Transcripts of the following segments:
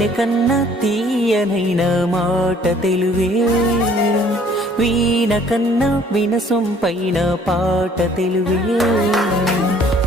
తేనె కన్నా తీయనైన మాట తెలుగే వీణ కన్నా వినసొంపైన పాట తెలుగే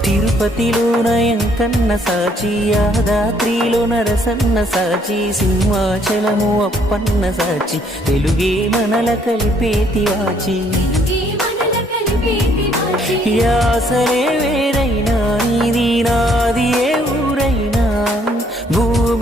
తిరుపతిలో నయం కన్న సాచి యాదాద్రిలో నరసన్న సాచి సింహాచలము అప్పన్న సాచి తెలుగే మనల కలిపేతి వాచి. యాసలే వేరైనా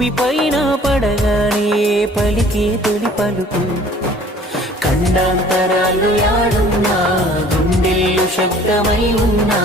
భూమి పైన పడగానే పలికే తొలి పలుకు. ఖండాంతరాలు యాడున్నా గుండెల్లు శబ్దమై ఉన్నా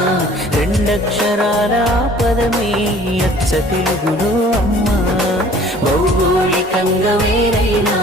రెండక్షరాల పదమే అచ్చ తెలుగులో అమ్మా. భౌగోళికంగా వేరైనా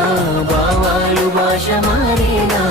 భావాలు భాష మారేనా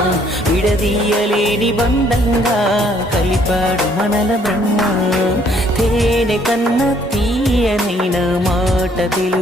విడదీయలేని బంధంగా కలిపాడు మనల బ్రహ్మ. తేనె కన్న తీయనైన మాట తెలుగు.